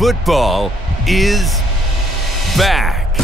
Football is back.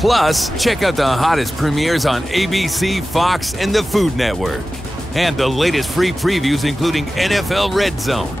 Plus, check out the hottest premieres on ABC, Fox, and the Food Network. And the latest free previews, including NFL Red Zone.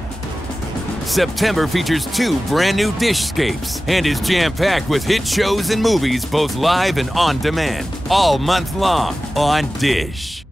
September features two brand new Dishscapes and is jam packed with hit shows and movies, both live and on demand, all month long on Dish.